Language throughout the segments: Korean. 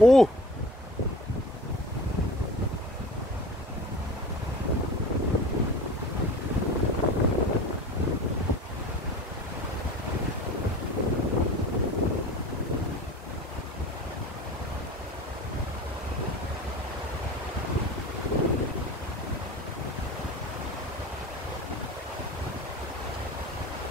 오!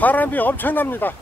바람이 엄청납니다.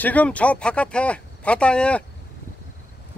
지금 저 바깥에 바다에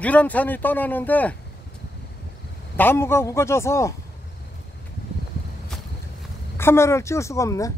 유람선이 떠나는데 나무가 우거져서 카메라를 찍을 수가 없네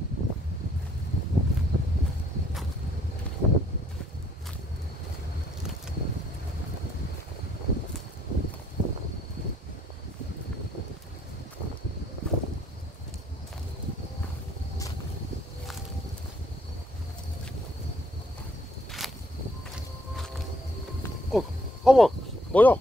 어, 어머, 뭐야?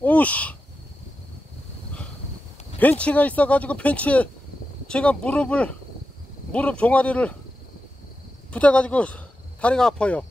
오우씨. 벤치가 있어가지고 벤치에 제가 무릎을, 무릎 종아리를 붙여가지고 다리가 아파요.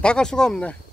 나갈 수가 없네.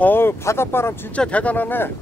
어우, 바닷바람 진짜 대단하네.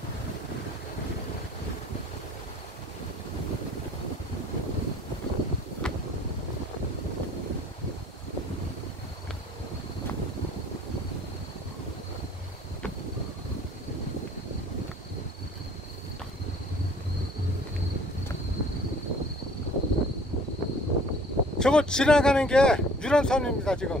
저거 지나가는 게 유람선입니다, 지금.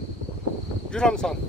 유람선.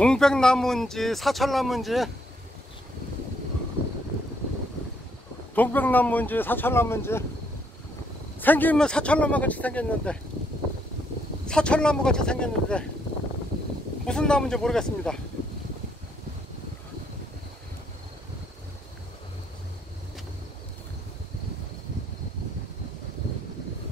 동백나무인지 사철나무인지 동백나무인지 사철나무인지 생기면 사철나무 같이 생겼는데 사철나무 같이 생겼는데 무슨 나무인지 모르겠습니다